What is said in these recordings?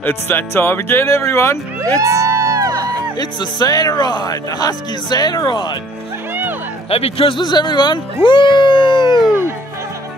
It's that time again, everyone. It's it's the Santa ride, the Husky Santa ride. Happy Christmas, everyone. Woo!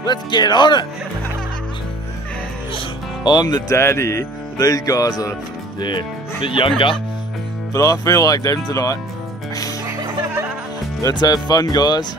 Let's get on it. I'm the daddy. These guys are, yeah, a bit younger, but I feel like them tonight. Let's have fun, guys.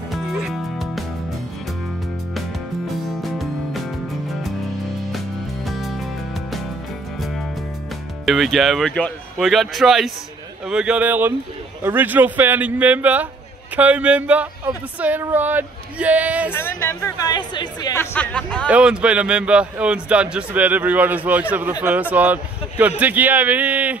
Here we go. We got we got Trace and we got Ellen, original founding member, co-member of the Santa Ride. Yes. I'm a member by association. Ellen's been a member. Ellen's done just about everyone as well, except for the first one. Got Dickie over here,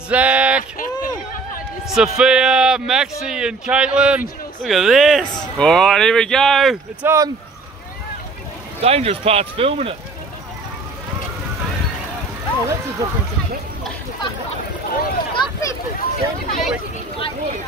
Zach, Sophia, Maxie, and Caitlin. Look at this. All right, here we go. It's on. Dangerous part's filming it.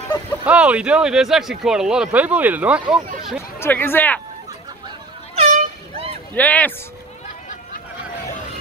Holy dooly, there's actually quite a lot of people here tonight. Oh, shit. Check this out. Yes.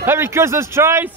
Happy Christmas, Trace.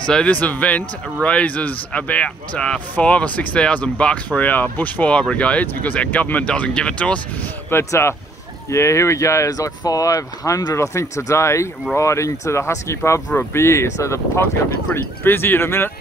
So this event raises about uh, five or six thousand bucks for our bushfire brigades because our government doesn't give it to us. But uh, yeah, here we go. There's like 500, I think, today riding to the Husky pub for a beer. So the pub's going to be pretty busy in a minute.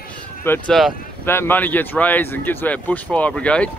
But uh, that money gets raised and gives to our bushfire brigade,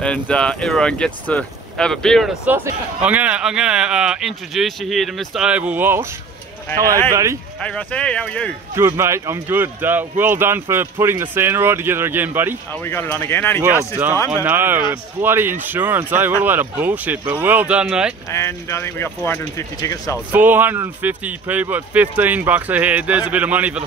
and uh, everyone gets to have a beer and a sausage. I'm gonna I'm gonna uh, introduce you here to Mr. Abel Walsh. Hey, Hello, hey. buddy. Hey, Rossi, how are you? Good, mate. I'm good. Uh, well done for putting the Santa ride together again, buddy. Oh, we got it on again. Only Well just this time. I know. Bloody insurance, eh? What a load of bullshit. But well done, mate. And I think we got 450 tickets sold. so- 450 people at 15 bucks a head. There's a bit of money for the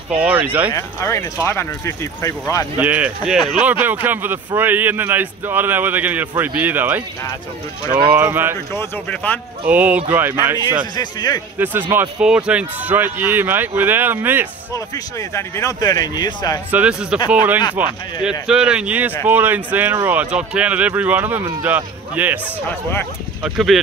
fireys, eh? Yeah, I reckon there's 550 people riding. Yeah, yeah. A lot of people come for the free, and then they, I don't know whether they're going to get a free beer though, eh? Nah, it's all good. Whatever. All right, all mate. good cause, all a bit of fun. All great, mate. How many years So, is this for you? this is my 14th straight year, mate, without a miss. Well, officially it's only been on 13 years, so. So this is the 14th one. Yeah, Yeah, yeah. 13 years, Yeah. 14 Santa rides. I've counted every one of them, and uh, yes, Nice work. I could be a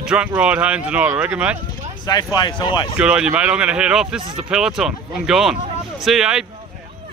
drunk ride home tonight, I reckon, mate. Safe way as always. Good on you, mate. I'm going to head off. This is the peloton. I'm gone. See you, Abe.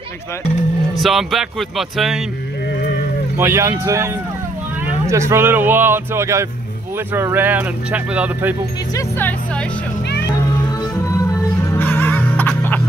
Thanks, mate. So I'm back with my team, my young team, just for a little while until I go flitter around and chat with other people. He's just so social.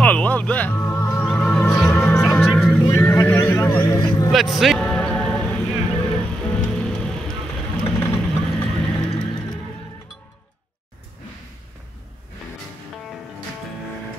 Oh, I love that. Let's see.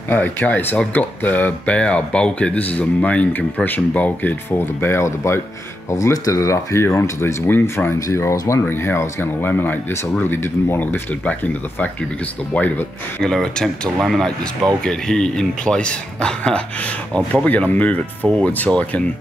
Okay, so I've got the bow bulkhead. This is the main compression bulkhead for the bow of the boat. I've lifted it up here onto these wing frames here. I was wondering how I was going to laminate this. I really didn't want to lift it back into the factory because of the weight of it. I'm going to attempt to laminate this bulkhead here in place. I'm probably going to move it forward so I can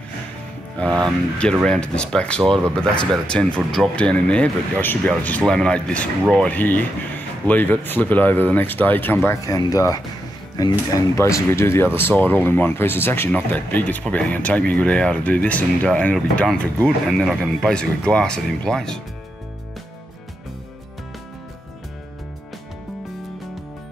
um, get around to this back side of it, but that's about a 10 foot drop down in there, but I should be able to just laminate this right here, leave it, flip it over the next day, come back and uh, and, and basically do the other side all in one piece. It's actually not that big, it's probably going to take me a good hour to do this and, uh, and it'll be done for good and then I can basically glass it in place.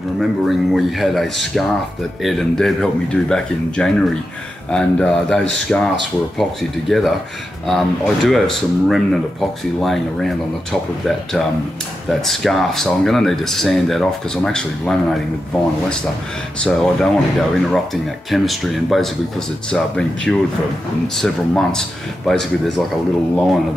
Remembering we had a scarf that Ed and Deb helped me do back in January, and uh, those scarfs were epoxied together. Um, I do have some remnant epoxy laying around on the top of that um, that scarf, so I'm going to need to sand that off because I'm actually laminating with vinyl ester. So I don't want to go interrupting that chemistry, and basically because it's uh, been cured for several months, basically there's like a little line of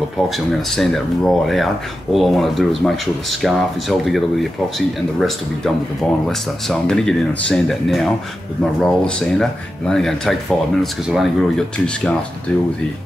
epoxy. I'm going to sand that right out. All I want to do is make sure the scarf is held together with the epoxy, and the rest will be done with the vinyl ester. So I'm going to get in and sand that now with my roller sander. It's only going to take five minutes because I've only really got two scarves to deal with here.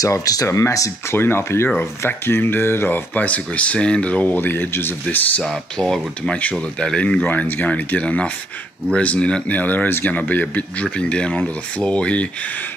So I've just had a massive clean up here. I've vacuumed it. I've basically sanded all the edges of this uh, plywood to make sure that that end grain is going to get enough resin in it. Now there is going to be a bit dripping down onto the floor here.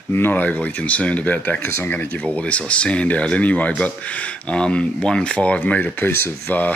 Not overly concerned about that because I'm going to give all this a sand out anyway. But um, one five metre piece of uh,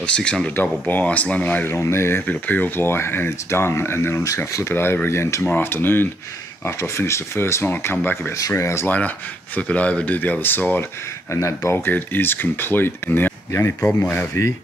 of 600 double bias laminated on there, a bit of peel ply, and it's done. And then I'm just going to flip it over again tomorrow afternoon after I finish the first one, I'll come back about three hours later, flip it over, do the other side, and that bulkhead is complete. And now the only problem I have here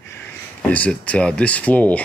is that uh, this floor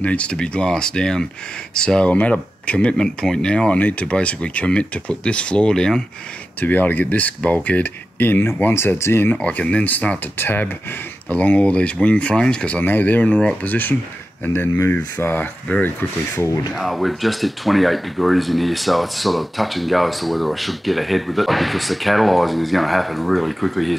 needs to be glassed down. So I'm at a commitment point now. I need to basically commit to put this floor down to be able to get this bulkhead in. Once that's in, I can then start to tab along all these wing frames because I know they're in the right position and then move uh, very quickly forward. Uh, we've just hit 28 degrees in here, so it's sort of touch and go as to whether I should get ahead with it because the catalysing is going to happen really quickly here,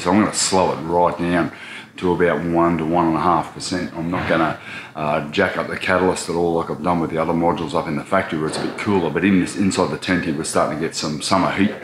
so I'm going to slow it right down to about one to one and a half percent. I'm not going to uh, jack up the catalyst at all like I've done with the other modules up in the factory where it's a bit cooler, but in this inside the tent here, we're starting to get some summer heat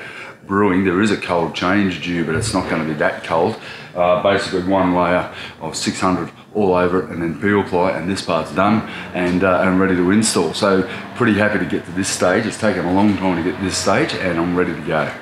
brewing. There is a cold change due, but it's not going to be that cold. Uh, basically one layer of 600 all over it and then peel ply and this part's done and, uh, and ready to install. So pretty happy to get to this stage. It's taken a long time to get this stage and I'm ready to go.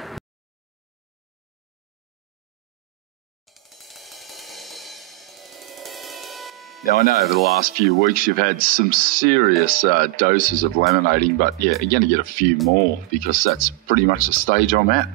Now I know over the last few weeks you've had some serious uh, doses of laminating, but yeah, you're going to get a few more because that's pretty much the stage I'm at.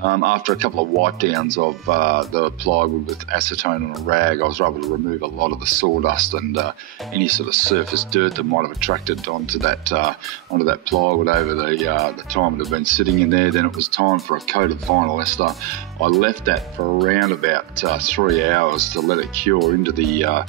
Um, after a couple of wipe downs of uh, the plywood with acetone and a rag, I was able to remove a lot of the sawdust and uh, any sort of surface dirt that might have attracted onto that uh, onto that plywood over the uh, the time it had been sitting in there. Then it was time for a coat of vinyl ester. I left that for around about uh, three hours to let it cure into the uh,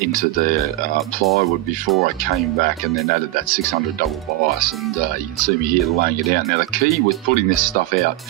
into the uh, plywood before I came back and then added that 600 double bias and uh, you can see me here laying it out. Now the key with putting this stuff out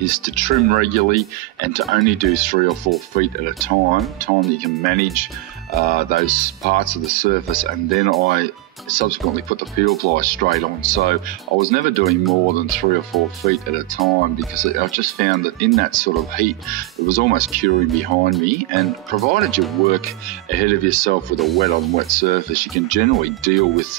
is to trim regularly and to only do three or four feet at a time, time that you can manage uh, those parts of the surface and then I subsequently put the peel ply straight on. So I was never doing more than three or four feet at a time because I just found that in that sort of heat, it was almost curing behind me. And provided you work ahead of yourself with a wet on wet surface, you can generally deal with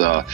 uh,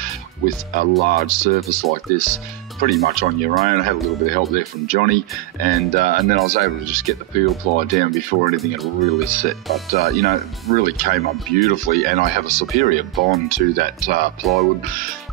with a large surface like this pretty much on your own. I had a little bit of help there from Johnny, and uh, and then I was able to just get the peel ply down before anything had really set. But uh, you know, really came up beautifully, and I have a superior bond to that uh, plywood.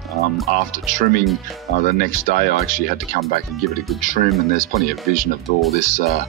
Um, after trimming uh, the next day, I actually had to come back and give it a good trim, and there's plenty of vision of all this uh,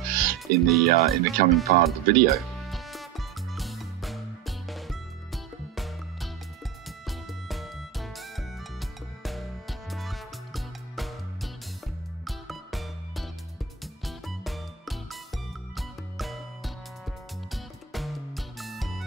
in the uh, in the coming part of the video.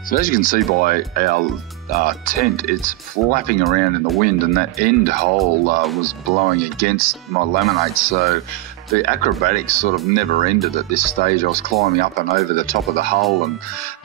So as you can see by our uh, tent, it's flapping around in the wind and that end hole uh, was blowing against my laminate. So the acrobatics sort of never ended at this stage. I was climbing up and over the top of the hole and,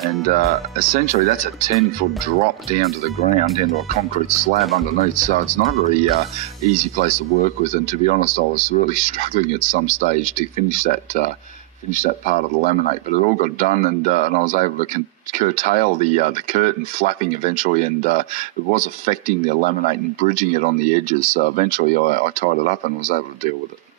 and uh, essentially that's a 10 foot drop down to the ground into a concrete slab underneath. So it's not a very uh, easy place to work with. And to be honest, I was really struggling at some stage to finish that uh, finish that part of the laminate, but it all got done, and uh, and I was able to curtail the uh, the curtain flapping eventually, and uh, it was affecting the laminate and bridging it on the edges. So eventually, I, I tied it up and was able to deal with it.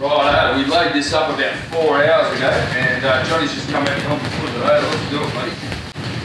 Right, we laid this up about four hours ago, and uh, Johnny's just come back and helped flip it over. Let's do it, buddy.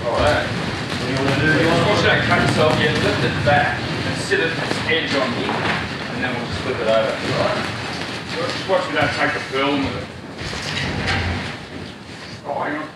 Right. What do you want to do? Watch that cut yourself, yeah, lift it back and sit it its edge on here, and then we'll just flip it over. Right. Just watch me don't take the film with it. Oh, hang on.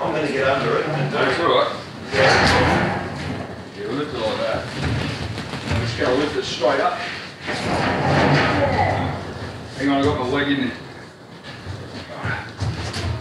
I'm going to get under it. That's all right. Yeah, we'll lift it like that. I'm just going to lift it straight up. Hang on, I got my leg in there.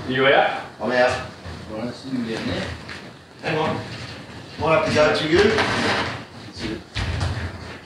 You out? I'm out. Right, so you can get in there. Hang on. Might have to go to you. That's it.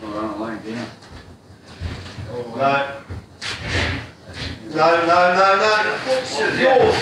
All right, I'm laying down. No. No, no, no, no. It's yours.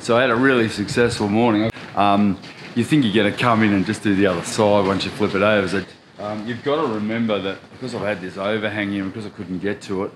So I had a really successful morning. Um, you think you're going to come in and just do the other side once you flip it over. Um, you've got to remember that because I've had this overhang here, because I couldn't get to it,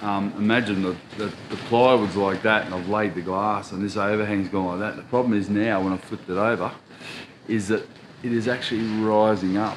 um, imagine the, the, plywood's like that and I've laid the glass and this overhang's gone like that. The problem is now when I flipped it over is that it is actually rising up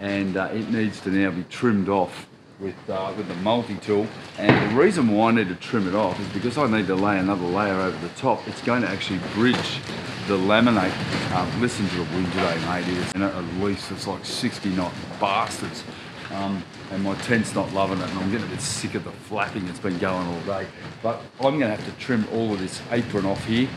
and uh, it needs to now be trimmed off with, uh, with the multi-tool and the reason why I need to trim it off is because I need to lay another layer over the top. It's going to actually bridge the laminate um, listen to the wind today mate. It is, and at least it's like 60 knot bastards. Um, and my tent's not loving it and I'm getting a bit sick of the flapping that's been going all day. But I'm going to have to trim all of this apron off here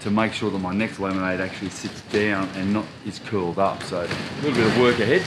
to make sure that my next laminate actually sits down and not is curled up. So a little bit of work ahead,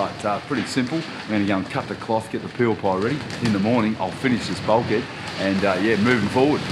but uh, pretty simple. I'm going to go and cut the cloth, get the peel ply ready. In the morning, I'll finish this bulkhead, and uh, yeah, moving forward.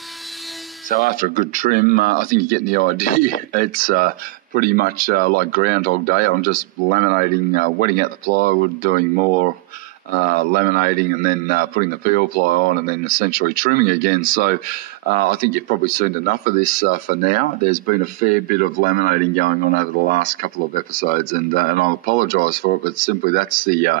So after a good trim, uh, I think you're getting the idea. It's uh, pretty much uh, like Groundhog Day. I'm just laminating, uh, wetting out the plywood, doing more uh, laminating and then uh, putting the peel ply on and then essentially trimming again. So uh, I think you've probably seen enough of this uh, for now. There's been a fair bit of laminating going on over the last couple of episodes and, uh, and I apologise for it, but simply that's the uh,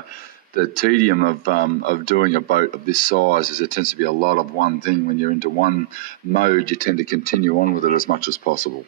the tedium of um, of doing a boat of this size is it tends to be a lot of one thing. When you're into one mode, you tend to continue on with it as much as possible.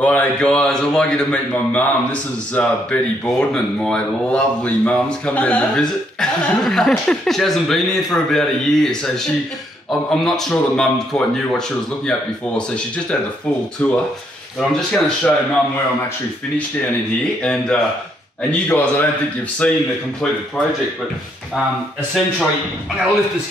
Right, guys, I'd like you to meet my mum. This is uh, Betty Boardman, my lovely mum's come down to visit. she hasn't been here for about a year, so she. I'm, I'm not sure that mum quite knew what she was looking at before, so she just had the full tour. But I'm just going to show mum where I'm actually finished down in here, and uh, and you guys, I don't think you've seen the completed project, but um, essentially, I'm going to lift this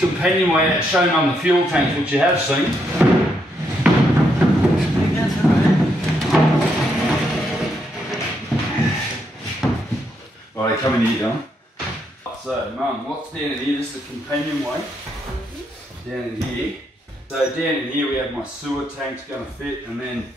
companionway out, show mum the fuel tanks, which you have seen. Come in here, Don. So, Mum, what's down in here? This is the companionway. Down in here. So down in here we have my sewer tanks going to fit, and then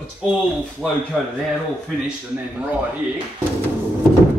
it's all flow coated out, all finished, and then right here,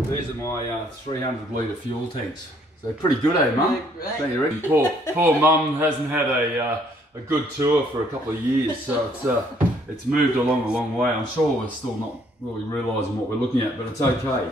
these are my uh, 300 litre fuel tanks. So pretty good, eh, Mum? great. Don't you reckon? Poor, poor Mum hasn't had a uh, a good tour for a couple of years, so it's uh, it's moved along a long way. I'm sure we're still not really realising what we're looking at, but it's okay.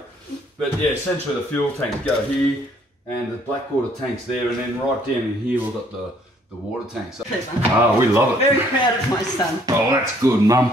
But yeah, essentially the fuel tanks go here, and the black water tanks there, and then right down in here we've got the the water tanks. Clever. Oh, ah, we love it. Very proud of my son. Oh, that's good, Mum.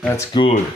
That's good.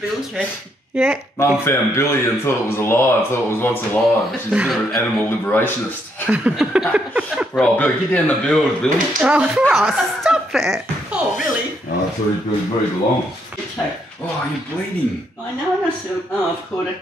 Bill Check. Yeah. Mum found Billy and thought it was alive, thought it was once alive. She's a bit of an animal liberationist. right, Billy, get down the build, Billy. Oh, Ross, stop it. Oh, really? Oh, that's where he, where he belongs. Okay. Oh, you're bleeding. I know, I still. Oh, I've caught it.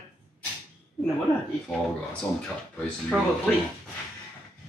You know what I did? Oh, God, it's on cut to pieces. Probably.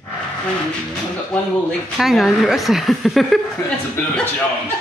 I've got one more leg. Hang on, Ross. It's a bit of a challenge.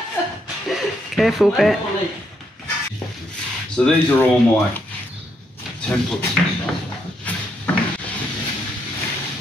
Careful, One Bet. So these are all my templates and stuff.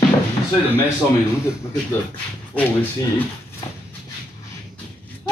You can see the mess on me. Look at look at the all this here.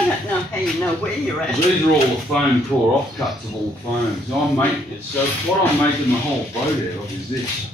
I don't know how you know where you're at. These are all the foam core offcuts of all the foam. So I'm making it. So uh, what I'm making the whole boat out of is this.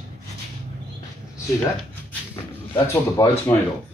See that? That's what the boat's made of.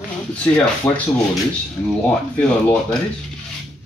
Uh-huh. But see how flexible it is and light. Feel how light that is?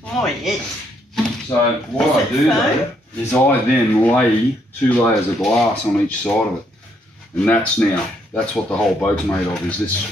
Oh, yes. So what I do foam? though is I then lay two layers of glass on each side of it. And that's now, that's what the whole boat's made of, is this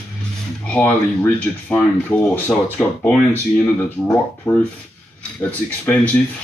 highly rigid foam core. So it's got buoyancy in it, it's rock proof, it's expensive.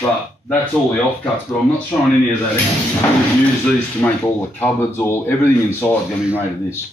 But that's all the offcuts, but I'm not throwing any of that going to use these to make all the cupboards, all everything inside is going to be made of this.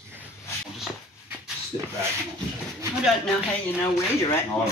I'll just step back and I'll show you. I don't know how you know where you're at. I know.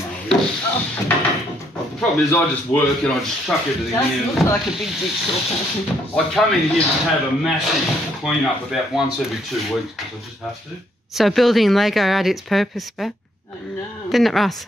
Oh, The problem is I just work and I just chuck everything does in. look like a big jigsaw puzzle. I come in here to have a massive clean up about once every two weeks because I just have to. So building Lego had its purpose, Bet. I know. Didn't it, Russ?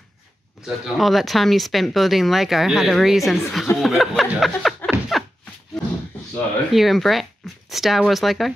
That? All that time you spent building Lego had a reason. It's all about Lego. so, You and Brett, Star Wars Lego.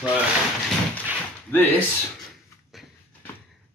so this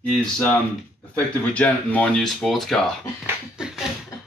is um, effectively Janet and my new sports car.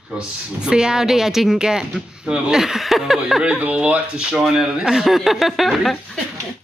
Because It's the Audi I didn't get. Come have a look. Come have a look. You ready for the light to shine out of this? Yes. Ready?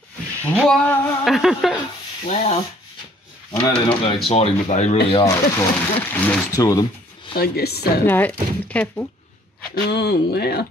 Wow! Wow. I know they're not that exciting, but they really are exciting. and there's two of them. I guess so. No, careful. Oh, wow.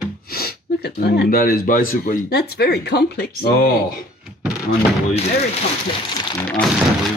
Look at that. And that is basically, That's very complex. oh, it? unbelievable. Very complex. Yeah, unbelievable.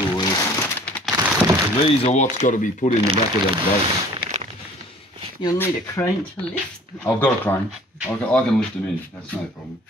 These are what's got to be put in the back of that boat. You'll need a crane to lift. I've got a crane. I can, I can lift them in. That's no problem.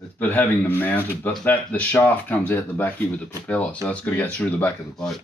It's, but having them mounted, but that the shaft comes out the back here with the propeller, so that's got to go through the back of the boat.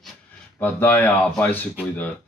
But they are basically the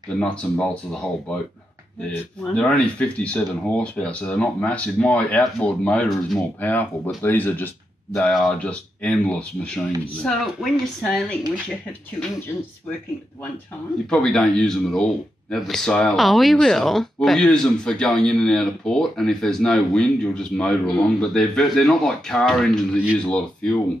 the nuts and bolts of the whole boat. They're, they're only 57 horsepower, so they're not massive. My outboard motor is more powerful, but these are just they are just endless machines. So when you're sailing, would you have two engines working at one time? You probably don't use them at all. You have the sail. Oh, we will, sail. We'll but- use them for going in and out of port, and if there's no wind, you'll just motor along. But they're they're not like car engines that use a lot of fuel.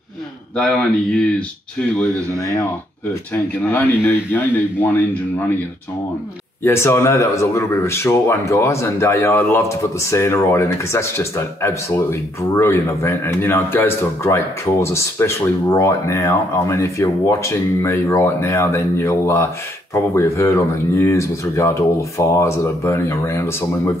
No. They only use two litres an hour per tank, and it only need you only need one engine running at a time. Hmm. Yeah, so I know that was a little bit of a short one, guys, and uh, you know I'd love to put the Santa ride in it because that's just an absolutely brilliant event, and you know it goes to a great cause, especially right now. I mean, if you're watching me right now, then you'll uh, probably have heard on the news with regard to all the fires that are burning around us. I mean, we've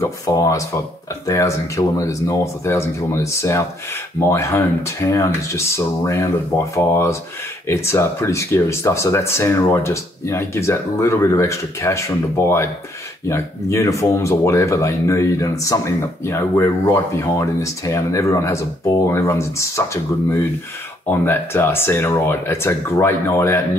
got fires for a thousand kilometres north, a thousand kilometres south. My hometown is just surrounded by fires. It's uh, pretty scary stuff. So that Santa just, you know, gives that little bit of extra cash for them to buy, you know, uniforms or whatever they need. And it's something that, you know, we're right behind in this town and everyone has a ball and everyone's in such a good mood on that uh, Santa ride. It's a great night out, and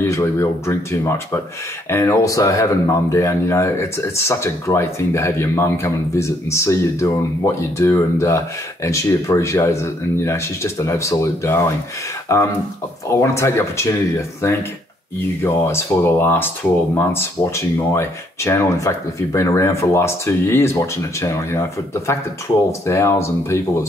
usually we all drink too much. But and also having mum down, you know, it's it's such a great thing to have your mum come and visit and see you doing what you do, and uh, and she appreciates it, and you know, she's just an absolute darling. Um, I, I want to take the opportunity to thank you guys for the last 12 months watching my channel. In fact, if you've been around for the last two years watching the channel, you know, for the fact that 12,000 people have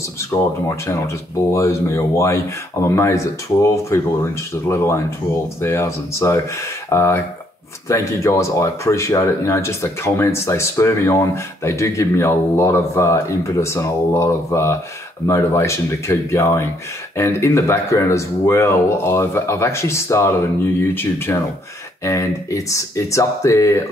subscribed to my channel just blows me away. I'm amazed that 12 people are interested, let alone 12,000. So, uh, Thank you guys. I appreciate it. You know, just the comments, they spur me on. They do give me a lot of uh, impetus and a lot of uh, motivation to keep going. And in the background as well, I've, I've actually started a new YouTube channel and it's, it's up there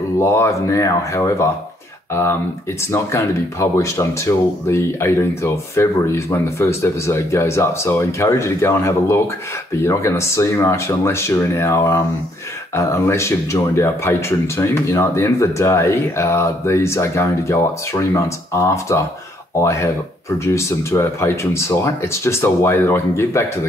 live now. However, um, it's not going to be published until the 18th of February is when the first episode goes up. So I encourage you to go and have a look, but you're not going to see much unless you're in our, um, uh, unless you've joined our patron team. You know, at the end of the day, uh, these are going to go up three months after I have produced them to our Patreon site. It's just a way that I can give back to the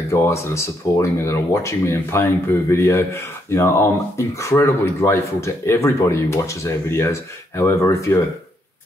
guys that are supporting me, that are watching me and paying per video. You know, I'm incredibly grateful to everybody who watches our videos. However, if you're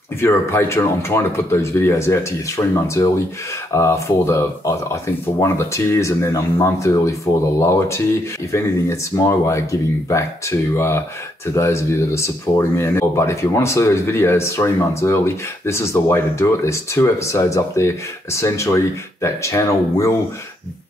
if you're a patron, I'm trying to put those videos out to you three months early uh, for the, I, I think for one of the tiers and then a month early for the lower tier. If anything, it's my way of giving back to, uh, to those of you that are supporting me. And, but if you want to see those videos three months early, this is the way to do it. There's two episodes up there. Essentially, that channel will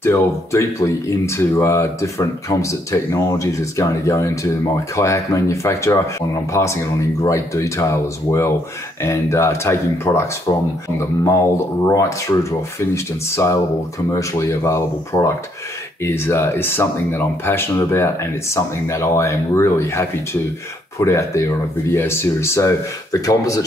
delve deeply into uh, different composite technologies. It's going to go into my kayak manufacturer, and I'm passing it on in great detail as well, and uh, taking products from the mold right through to a finished and saleable, commercially available product. Is, uh, is something that I'm passionate about, and it's something that I am really happy to put out there on a video series. So the composite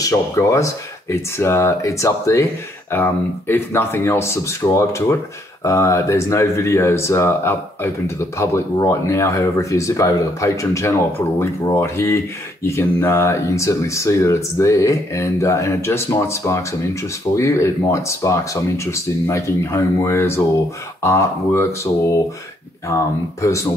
shop, guys, it's uh, it's up there. Um, if nothing else, subscribe to it. Uh, there's no videos uh, up open to the public right now. However, if you zip over to the Patreon channel, I'll put a link right here. You can uh, you can certainly see that it's there, and uh, and it just might spark some interest for you. It might spark some interest in making homewares or artworks or um, personal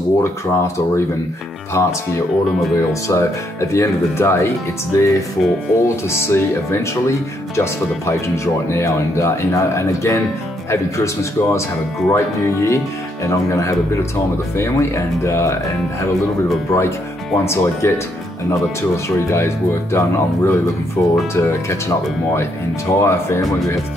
watercraft or even parts for your automobile. So at the end of the day, it's there for all to see eventually, just for the patrons right now. And uh, you know, and again, happy Christmas, guys. Have a great New Year, and I'm going to have a bit of time with the family and uh, and have a little bit of a break once I get another two or three days work done. I'm really looking forward to catching up with my entire family. We have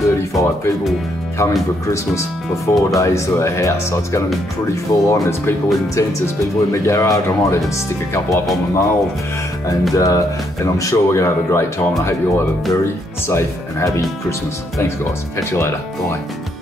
35 people coming for Christmas for four days to our house, so it's going to be pretty full on. There's people in tents, there's people in the garage. I might even stick a couple up on the mould, and uh, and I'm sure we're going to have a great time. And I hope you all have a very safe and happy Christmas. Thanks, guys. Catch you later. Bye.